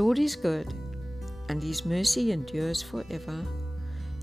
Lord is good, and his mercy endures forever.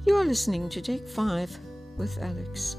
You are listening to Take 5 with Alex.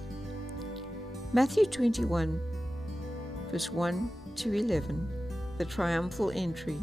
Matthew 21, verse 1 to 11, the triumphal entry.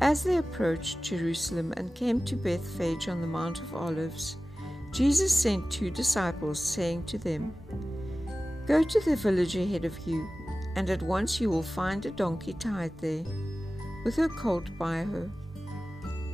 As they approached Jerusalem and came to Bethphage on the Mount of Olives, Jesus sent two disciples, saying to them, Go to the village ahead of you, and at once you will find a donkey tied there, with her colt by her.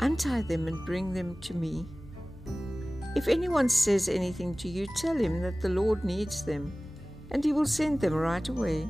Untie them and bring them to me. If anyone says anything to you, tell him that the Lord needs them, and he will send them right away.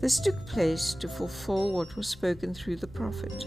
This took place to fulfill what was spoken through the prophet.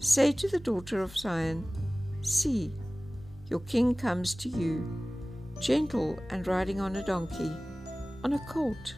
Say to the daughter of Zion, See, your king comes to you, gentle and riding on a donkey, on a colt,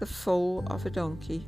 the foal of a donkey.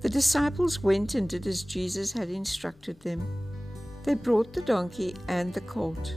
The disciples went and did as Jesus had instructed them. They brought the donkey and the colt,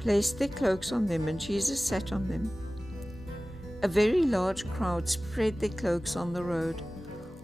placed their cloaks on them, and Jesus sat on them. A very large crowd spread their cloaks on the road,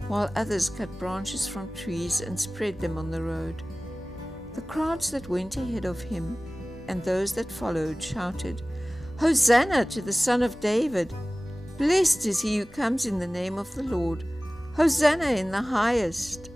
while others cut branches from trees and spread them on the road. The crowds that went ahead of him and those that followed shouted, Hosanna to the Son of David! Blessed is he who comes in the name of the Lord! Hosanna in the highest!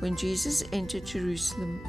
When Jesus entered Jerusalem,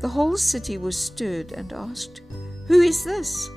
the whole city was stirred and asked, Who is this?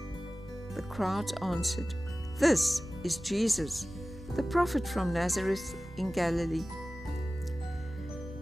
The crowds answered, this is Jesus, the prophet from Nazareth in Galilee.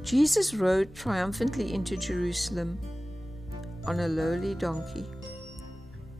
Jesus rode triumphantly into Jerusalem on a lowly donkey,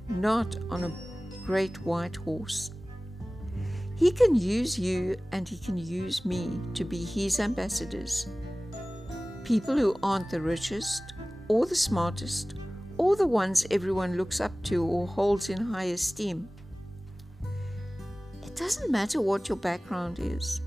not on a great white horse. He can use you and he can use me to be his ambassadors. People who aren't the richest or the smartest or the ones everyone looks up to or holds in high esteem it doesn't matter what your background is,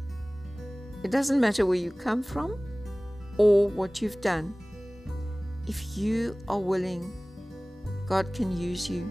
it doesn't matter where you come from or what you've done. If you are willing, God can use you.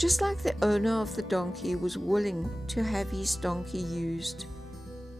Just like the owner of the donkey was willing to have his donkey used,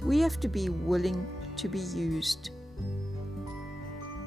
we have to be willing to be used.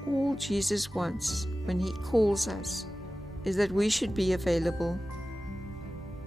All Jesus wants when he calls us is that we should be available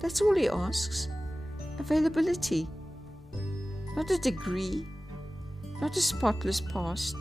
that's all he asks availability. Not a degree, not a spotless past,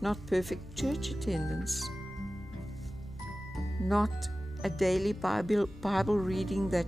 not perfect church attendance, not a daily Bible, Bible reading that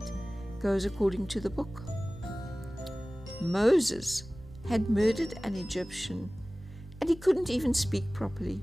goes according to the book. Moses had murdered an Egyptian and he couldn't even speak properly.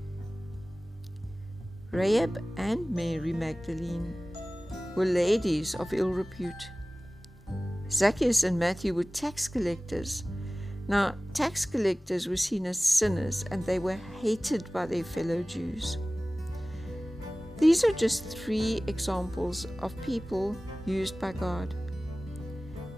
Rahab and Mary Magdalene were ladies of ill repute. Zacchaeus and Matthew were tax collectors. Now, tax collectors were seen as sinners and they were hated by their fellow Jews. These are just three examples of people used by God.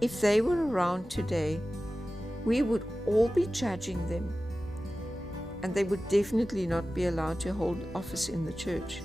If they were around today, we would all be judging them, and they would definitely not be allowed to hold office in the church.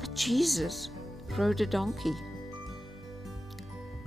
But Jesus rode a donkey.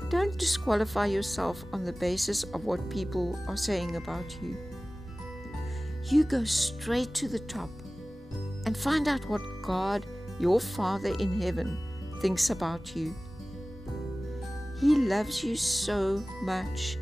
Don't disqualify yourself on the basis of what people are saying about you. You go straight to the top and find out what God, your Father in heaven, thinks about you. He loves you so much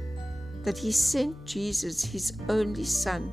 that He sent Jesus, His only Son,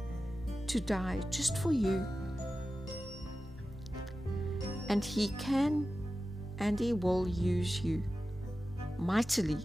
to die just for you. And He can and He will use you mightily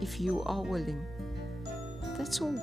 if you are willing. That's all.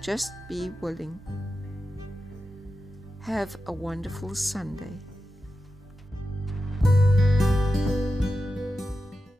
Just be willing. Have a wonderful Sunday.